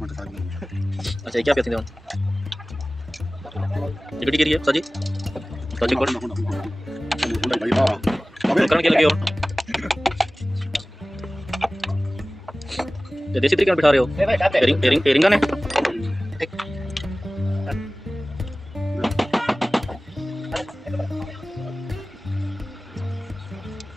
अच्छा क्या प्यासी देवन केरी है साजी। साजी कोड भाई हाँ। करण के लगे हो। देसी तरीके में बिठा रहे हो। टेरिंग टेरिंग टेरिंगा ने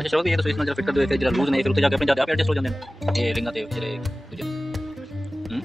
ਅੱਛਾ ਚਲੋ ਵੀ ਇਹ ਤਾਂ ਸਵਿਚ ਨਾਲ ਜਰਾ ਫਿੱਟ ਕਰ ਦਿਓ ਇੱਥੇ ਜਰਾ ਲੂਜ਼ ਨਹੀਂ ਫਿਰ ਉੱਥੇ ਜਾ ਕੇ ਆਪਣੇ ਜਿਆਦਾ ਆਪ ਐਡਜਸਟ ਹੋ ਜਾਂਦੇ ਨੇ ਇਹ ਰਿੰਗਾਂ ਤੇ ਜਿਹੜੇ ਦੂਜੇ ਹੂੰ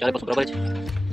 ਚਾਰੇ ਪਾਸੋਂ ਬਰਾਬਰ ਹੈ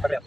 Perdeu.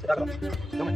Sudah, Bro.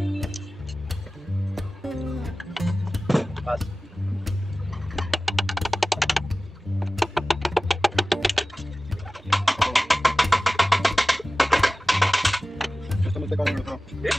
Ya,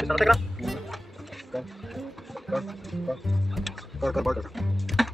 bisa tekan. Kor, kor, kor, kor, kor.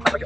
Apa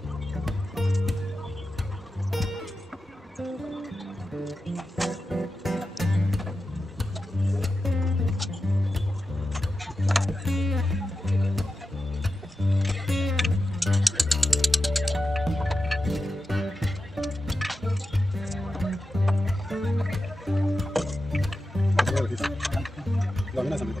이거 얼마나 삽니까?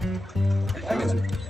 얼마나 삽니까?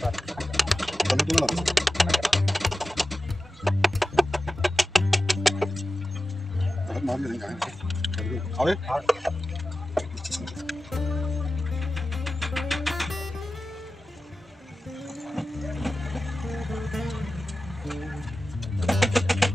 Gracias. लेंगे अबे हाँ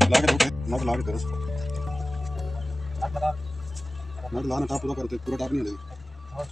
लाके दो ना तो तो लाना था पूरा करते पूरा टाप नहीं लेगी हाँ।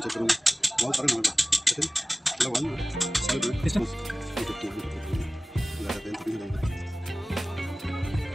चक्कर में बहुत सारे मार ठीक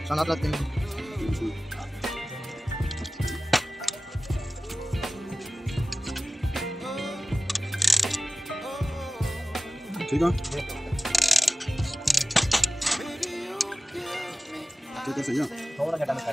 sangat latin Cuida. Cuida saja. Ahora que también.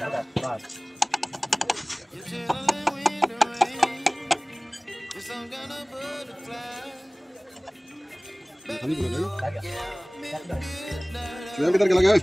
Kami lagi. Kita lagi.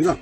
Mira.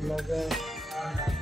Hello guys.